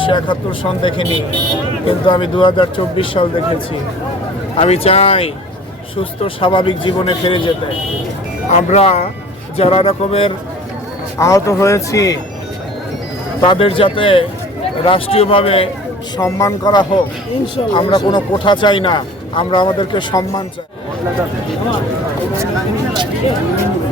উনিশশো একাত্তর সন দেখিনি কিন্তু আমি দু হাজার চব্বিশ সাল দেখেছি। আমি চাই সুস্থ স্বাভাবিক জীবনে ফিরে যেতে। আমরা যারা রকমের আহত হয়েছি তাদের যাতে রাষ্ট্রীয়ভাবে সম্মান করা হোক আমরা কোনো কোঠা চাই না আমরা আমাদেরকে সম্মান চাই।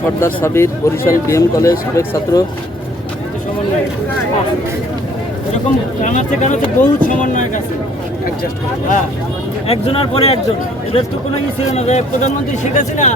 সর্দার সাবির বরিশাল বিএম কলেজ সাবেক ছাত্র। এরকম জানাচ্ছে জানাচ্ছে বহুত সমন্বয়ক আছে। হ্যাঁ একজনের পরে একজন। এদের তো কোনো ই ছিল না যে প্রধানমন্ত্রী শেখ হাসিনা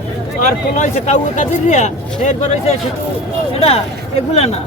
আর কোনো হয়েছে কাউকে কাজে দিয়া, এরপর হয়েছে এটা এগুলা না।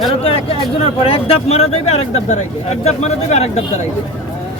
কারণ তো একজনের পরে এক ধাপ মারা দেবে আর এক ধাপ দাঁড়াইবে। এক ধাপ মারা দেবে আর এক ধাপ দাঁড়াইবে।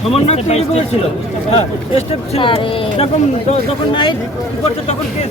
সমন্বয় তো এগুলো ছিল হ্যাঁ স্টেপ ছিল। যখন যখন নাই করছে তখন কে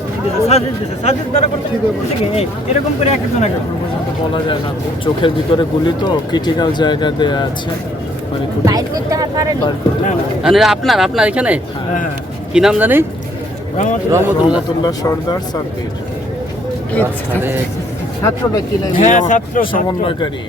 সাজিদ দিছে। সাজিদ দ্বারা করছে করছে কি? এই, এরকম করে এক একজন আগে বলা যায় না। চোখের ভিতরে গুলি তো ক্রিটিক্যাল জায়গা দেওয়া আছে। মানে মানে আপনার আপনার এখানে? হ্যাঁ কি নাম জানি? রহমতুল্লাহ। সর্দার সাব্বির হ্যাঁ ছাত্র ছাত্র। সমন্বয়কারী।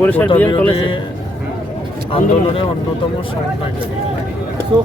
বরিশাল কলেজে। আন্দোলনে অন্যতম সমন্বয়কারী তো।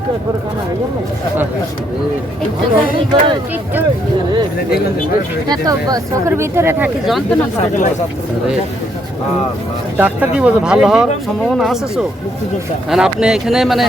ডাক্তার কি বলছে? ভালো হওয়ার সম্ভাবনা আছে চোখ? মুক্তিযোদ্ধা আর আপনি এখানে মানে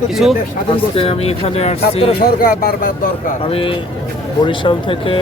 কিছু? আমি এখানে আসছি। আমি বরিশাল থেকে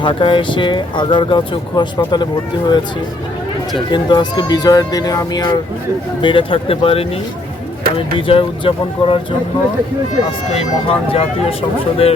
ঢাকায় এসে আগারগাঁও চক্ষু হাসপাতালে ভর্তি হয়েছি। কিন্তু আজকে বিজয়ের দিনে আমি আর বেড়ে থাকতে পারিনি। আমি বিজয় উদযাপন করার জন্য আজকে এই মহান জাতীয় সংসদের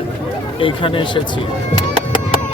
এইখানে এসেছি।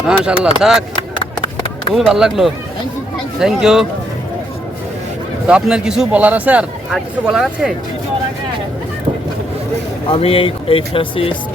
মাশাল্লাহ যাক খুবই ভালো লাগল। থ্যাংক ইউ তো আপনার কিছু বলার আছে আর? আর কিছু বলার আছে? আমি এই এই ফ্যাসিস্ট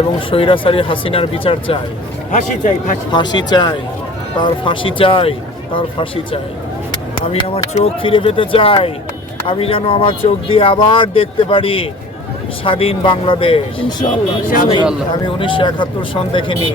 এবং স্বৈরাচারী হাসিনার বিচার চাই। ফাঁসি চাই ফাঁসি চাই তার ফাঁসি চাই। তার ফাঁসি চাই। আমি আমার চোখ ফিরে পেতে চাই। আমি যেন আমার চোখ দিয়ে আবার দেখতে পারি স্বাধীন বাংলাদেশ। আমি উনিশশো একাত্তর সন দেখিনি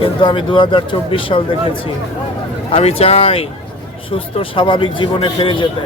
কিন্তু আমি দু হাজার চব্বিশ সাল দেখেছি। আমি চাই সুস্থ স্বাভাবিক জীবনে ফিরে যেতে।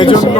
এই জন্য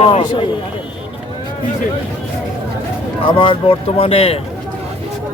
আমার বর্তমানে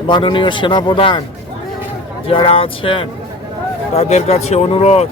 মাননীয় সেনাপ্রধান যারা আছেন তাদের কাছে অনুরোধ।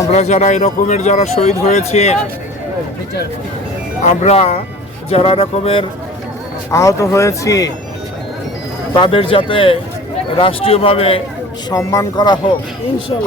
আমরা যারা এরকমের যারা শহীদ হয়েছে আমরা যারা রকমের আহত হয়েছি তাদের যাতে রাষ্ট্রীয়ভাবে সম্মান করা হোক।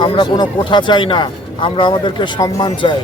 আমরা কোনো কোঠা চাই না আমরা আমাদেরকে সম্মান চাই।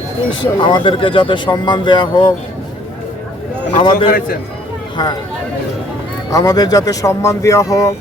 আমাদেরকে যাতে সম্মান দেয়া হোক। আমাদের হ্যাঁ আমাদের যাতে সম্মান দেওয়া হোক।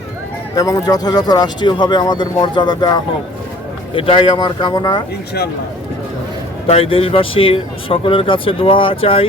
এবং যথাযথ রাষ্ট্রীয়ভাবে আমাদের মর্যাদা দেওয়া হোক এটাই আমার কামনা। তাই দেশবাসী সকলের কাছে দোয়া চাই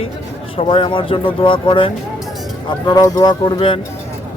সবাই আমার জন্য দোয়া করেন আপনারাও দোয়া করবেন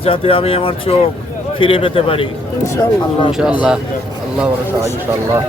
যাতে আমি আমার চোখ ফিরে পেতে পারি। ইনশাআল্লাহ। আল্লাহ ইনশাআল্লাহ।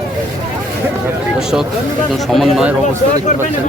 দর্শক একজন সমন্বয়ের অবস্থা দেখতে পাচ্ছেন।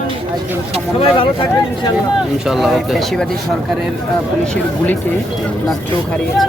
ইনশাআল্লাহ। সরকারের পুলিশের গুলিতে চোখ হারিয়েছে।